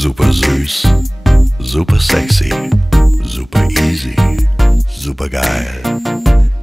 super sexy, super easy, super geil,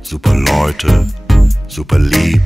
super Leute, super lieb,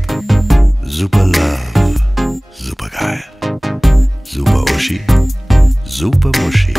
super love, super geil, super Uschi, super Muschi,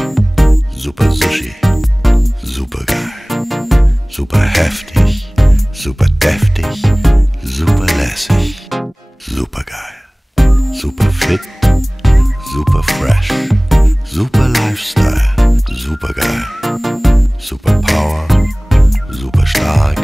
super Sushi, super geil, super heftig, super deftig, super Lifestyle, super geil, super Power, super stark,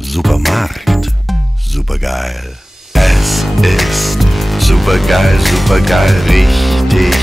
super Markt, super geil. Es ist super geil, super geil, richtig,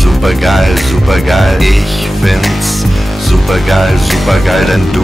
super geil, super geil. Ich find's. Super geil, super geil, denn du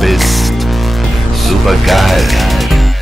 bist super geil,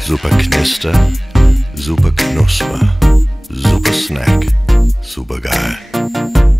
super Knister, super Knusper, super Snack, super geil,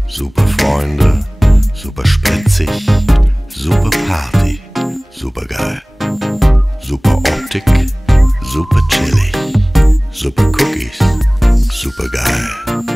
super Freunde, super spritzig, super Party, super geil, super Optik, super chillig, super Cookies, super geil,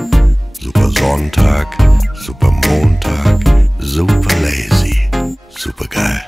super Sonntag, super Montag, super lazy, super geil,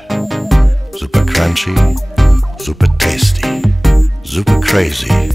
super crunchy, super tasty, super crazy,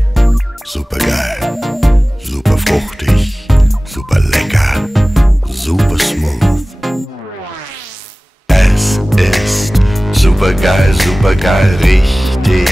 geil, super geil, richtig,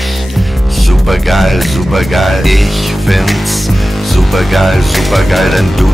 super geil, super geil. Ich find's super geil, super geil, denn du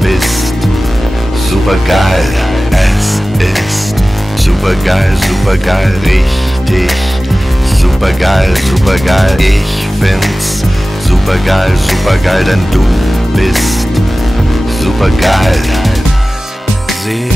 bist super geil. Es ist super geil, super geil, richtig, super geil, super geil. Ich find's super geil, super geil, denn du bist super geil. Sehr, sehr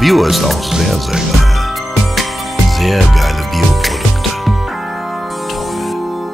Bio ist auch sehr, sehr geil. Sehr geile Bioprodukte. Toll.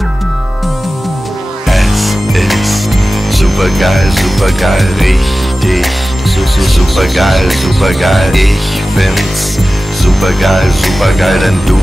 Es ist super geil, super geil, richtig. Su- su- Super geil, super geil. Ich find's super geil, super geil, denn du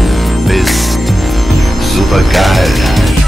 bist super geil.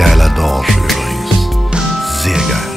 Geiler Dorsch übrigens. Sehr geil.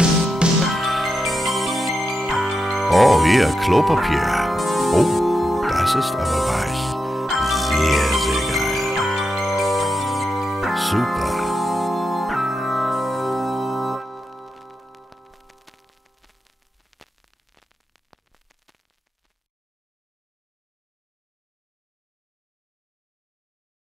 Oh, hier, Klopapier. Oh, das ist aber weich.